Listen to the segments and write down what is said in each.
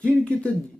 Тільки тоді.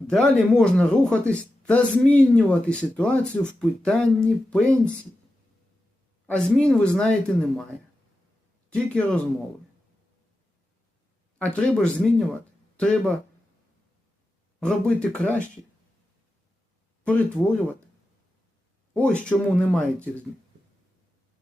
Далі можна рухатись та змінювати ситуацію в питанні пенсій. А змін, ви знаєте, немає. Тільки розмови. А треба ж змінювати. Треба робити краще, перетворювати. Ось чому немає цих змін.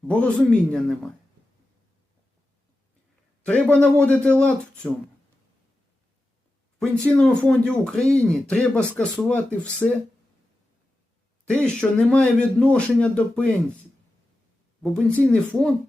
Бо розуміння немає. Треба наводити лад в цьому. Пенсійному фонді України треба скасувати все те, що не має відношення до пенсії. Бо пенсійний фонд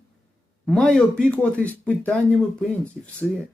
має опікуватись питаннями пенсій. Все.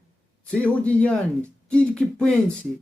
Це його діяльність, тільки пенсії.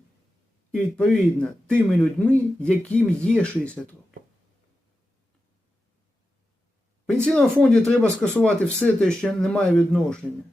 І відповідно тими людьми, яким є 60 років. В пенсійному фонді треба скасувати все те, що не має відношення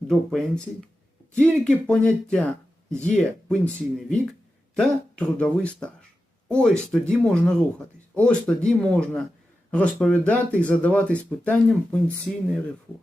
до пенсій, тільки поняття є пенсійний вік та трудовий стаж. Ось тоді можна рухатись. Ось тоді можна розповідати і задаватись питанням пенсійної реформи.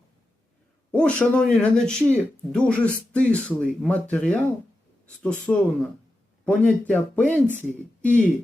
Ось, шановні глядачі, дуже стислий матеріал стосовно поняття пенсії і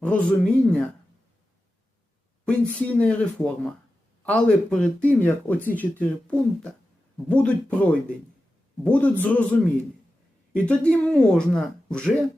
розуміння пенсійної реформи. Але перед тим, як оці чотири пункти будуть пройдені, будуть зрозумілі. І тоді можна вже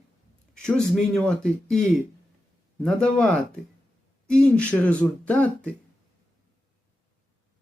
щось змінювати і надавати інші результати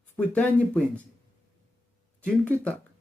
в питанні пенсії. Тільки так.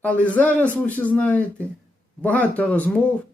Але зараз ви всі знаєте, багато розмов,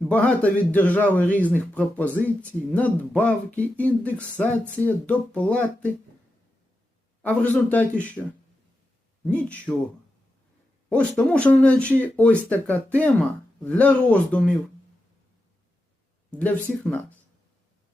багато від держави різних пропозицій, надбавки, індексація, доплати. А в результаті що? Нічого. Ось тому, шановні, ось така тема для роздумів для всіх нас.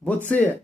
Бо це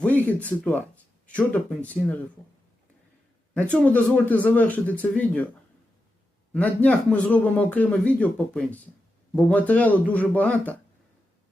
вихід ситуації щодо пенсійної реформи. На цьому дозвольте завершити це відео. На днях ми зробимо окреме відео по пенсії, бо матеріалу дуже багато.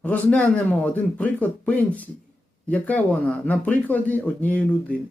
Розглянемо один приклад пенсії, яка вона на прикладі однієї людини.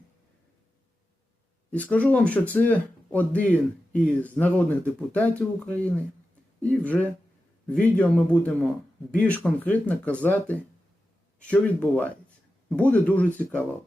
І скажу вам, що це один із народних депутатів України. І вже в відео ми будемо більш конкретно казати, що відбувається. Буде дуже цікаво.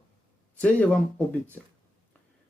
Це я вам обіцяв.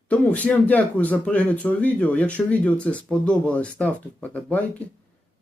Тому всім дякую за перегляд цього відео. Якщо відео це сподобалось, ставте вподобайки,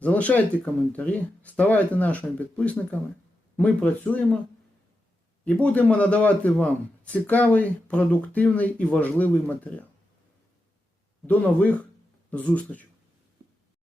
залишайте коментарі, ставайте нашими підписниками. Ми працюємо і будемо надавати вам цікавий, продуктивний і важливий матеріал. До нових зустрічей!